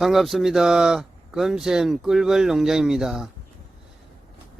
반갑습니다. 금샘 꿀벌 농장입니다.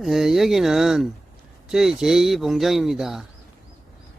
에, 여기는 저희 제2봉장입니다.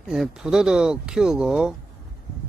에, 포도도 키우고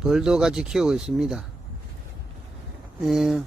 벌도 같이 키우고 있습니다. 에,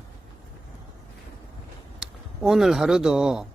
오늘 하루도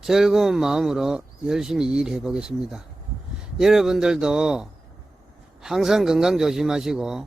즐거운 마음으로 열심히 일해 보겠습니다. 여러분들도 항상 건강 조심하시고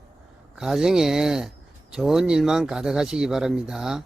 가정에 좋은 일만 가득하시기 바랍니다.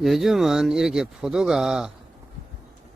요즘은 이렇게 포도가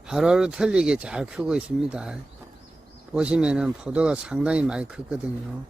하루하루 틀리게 잘 크고 있습니다. 보시면은 포도가 상당히 많이 컸거든요.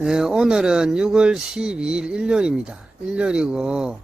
예, 오늘은 6월 12일 일요일입니다. 일요일이고,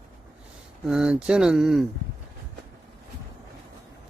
어, 저는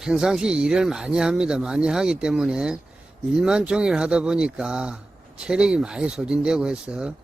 평상시 일을 많이 합니다. 많이 하기 때문에 일만 종일 하다 보니까 체력이 많이 소진되고 해서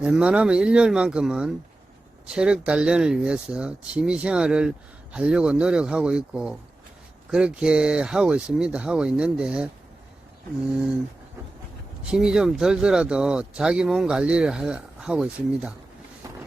웬만하면 일요일만큼은 체력 단련을 위해서 취미 생활을 하려고 노력하고 있고 그렇게 하고 있습니다. 하고 있는데 음, 힘이 좀 들더라도 자기 몸 관리를 하, 하고 있습니다.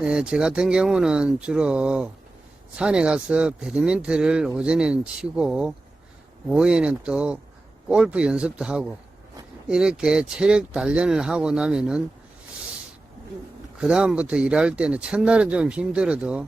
예, 저 같은 경우는 주로 산에 가서 배드민턴을 오전에는 치고 오후에는 또 골프 연습도 하고 이렇게 체력 단련을 하고 나면은 그 다음부터 일할 때는 첫날은 좀 힘들어도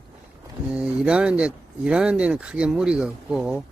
에, 일하는데 일하는 데는 크게 무리가 없고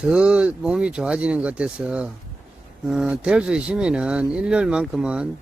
더 몸이 좋아지는 것 같아서 어, 될 수 있으면은 일요일만큼은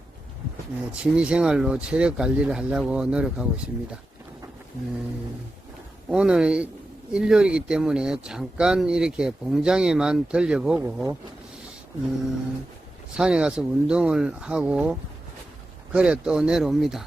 에, 취미생활로 체력 관리를 하려고 노력하고 있습니다. 음, 오늘 일요일이기 때문에 잠깐 이렇게 봉장에만 들려보고 음, 산에 가서 운동을 하고 그래 또 내려옵니다.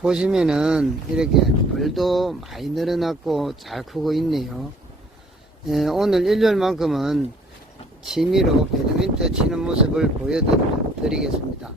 보시면은 이렇게 벌도 많이 늘어났고 잘 크고 있네요. 예, 오늘 일요일만큼은 취미로 배드민턴 치는 모습을 보여드리겠습니다.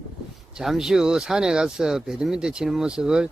잠시 후 산에 가서 배드민턴 치는 모습을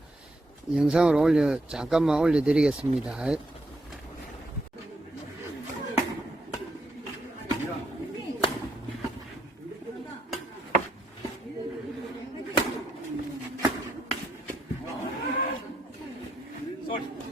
영상으로 올려 잠깐만 올려드리겠습니다.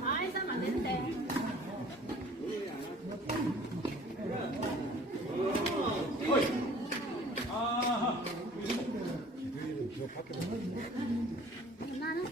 아이, 싸면 안 되는데. 나는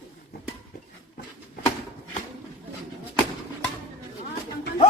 아, 잠깐.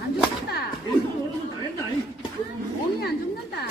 안 죽는다. 몸이 안 죽는다.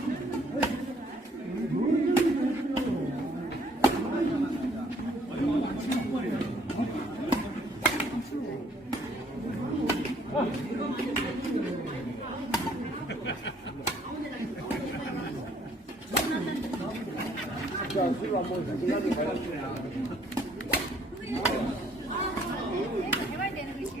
해봐야 되는 것이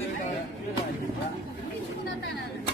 야. 우리 출근한다는.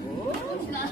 모른다.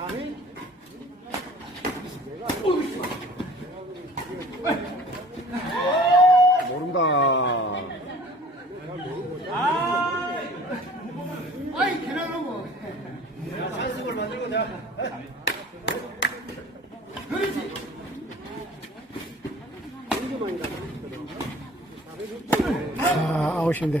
아, 아웃인데.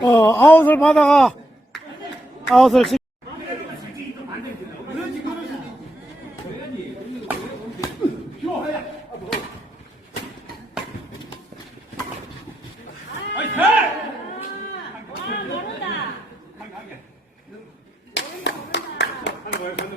어, 아웃을 받아가. 아웃을 시 아, 모른다.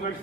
우리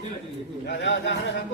行行行，来来来，过。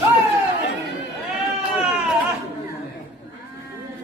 哎！哎！哎！哎！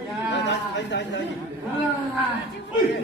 哎！哎！哎！哎！哎！哎！哎！哎！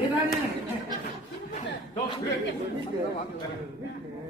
哎！哎！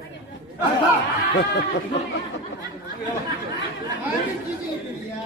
哎！ 아니 기재들이야.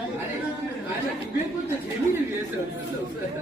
아니 구백분들 재미를 위해서 어쩔 수 없어요.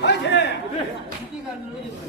파이팅! 기대가 눌러졌어.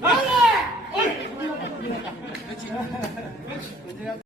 파이팅! 그렇지.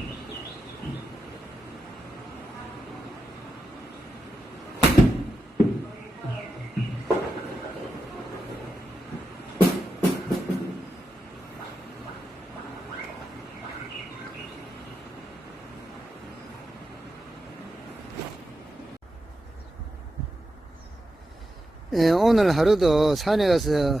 예, 오늘 하루도 산에 가서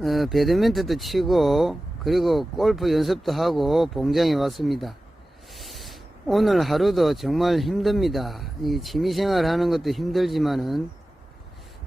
어, 배드민턴도 치고 그리고 골프 연습도 하고 봉장에 왔습니다. 오늘 하루도 정말 힘듭니다. 이 취미생활 하는 것도 힘들지만은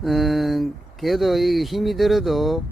어, 그래도 이 힘이 들어도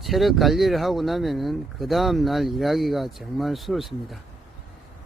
체력 관리를 하고 나면은 그 다음 날 일하기가 정말 수월습니다.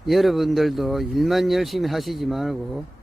여러분들도 일만 열심히 하시지 말고 에,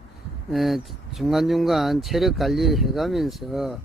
중간중간 체력 관리를 해가면서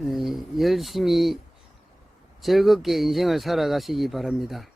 에, 열심히 즐겁게 인생을 살아가시기 바랍니다.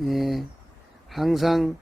예, 항상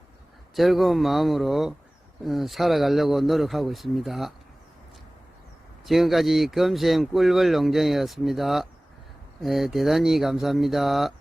즐거운 마음으로 어, 살아가려고 노력하고 있습니다. 지금까지 검샘 꿀벌 농장이었습니다. 예, 대단히 감사합니다.